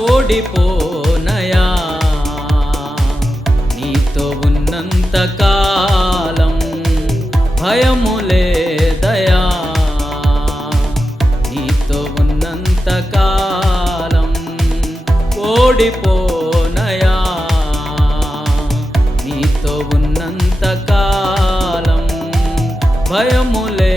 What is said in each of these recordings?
ఓడిపోనయా? నీతో ఉన్నంత కాలం భయము లేదయా? నీతో ఉన్నంత కాలం ఓడిపో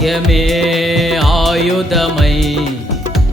వాక్యమే ఆయుధమై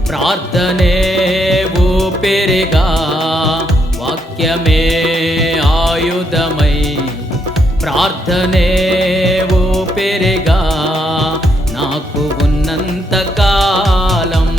ప్రార్థనే ఊపిరిగా. వాక్యమే ఆయుధమై ప్రార్థనే ఊపిరిగా. నాకు ఉన్నంత కాలం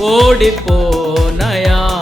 ఓడిపోనయా.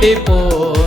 ఓడిపోనయా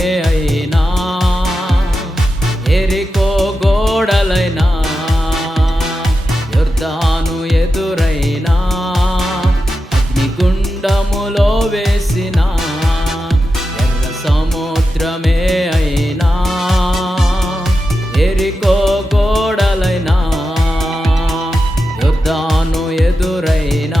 ఎదురైనా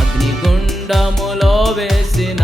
అగ్నిగుండములో వేసిన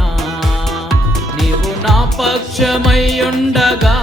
నీవు నా పక్షమై ఉండగా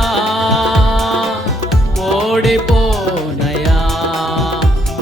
ఓడిపోనయా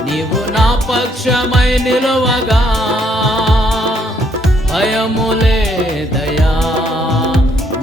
నీవు నా పక్షమై నిలువగా. భయము లేదయా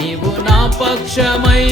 నీవు నా పక్షమై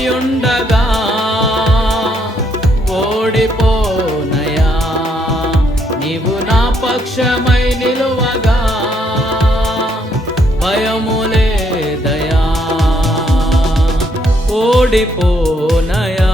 ఓడిపోనయా?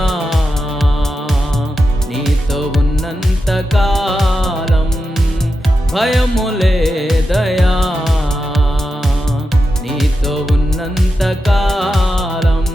నీతో ఉన్నంత కాలం భయము లేదయా? నీతో ఉన్నంత కాలం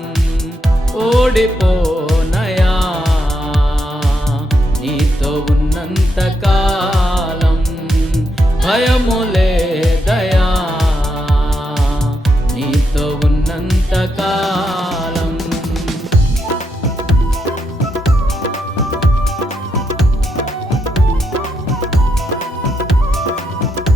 ఓడిపోనయా? నీతో ఉన్నంత కాలం భయము లేదు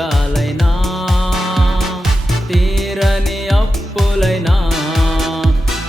రోగాలైనా తీరని అప్పులైనా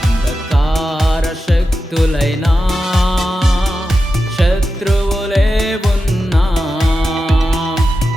అంధకార శక్తులైనా శత్రువులే ఉన్నా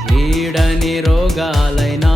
పీడని రోగాలైనా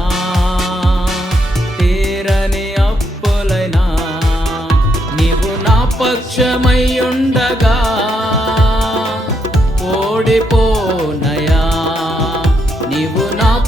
తీరని అప్పులైనా నీవు నా పక్షమై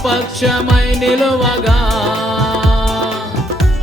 పక్షమై నిలువగా.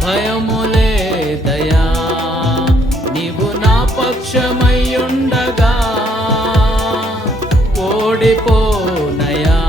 భయములే దయా నీవు నా పక్షమై ఉండగా. ఓడిపోనయా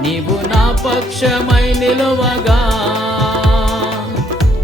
నీవు నా పక్షమై నిలువగా.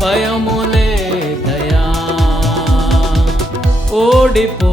భయములే దయా ఓడిపో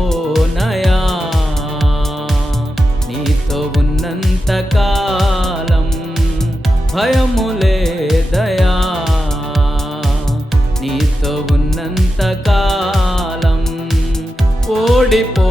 ఉన్నంతకా భయము లేదయా? నీతో ఉన్నంత కాలం ఓడిపో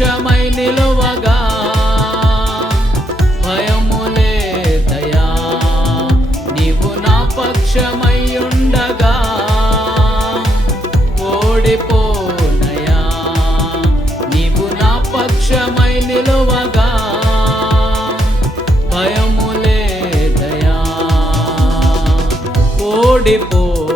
సాక్ష్యమై నిలువగా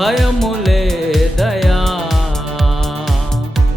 భయము లేదయా?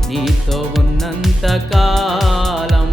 నీతో ఉన్నంత కాలం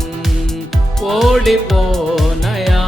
ఓడిపోనయా?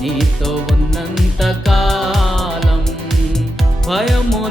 నీతో ఉన్నంత కాలం భయము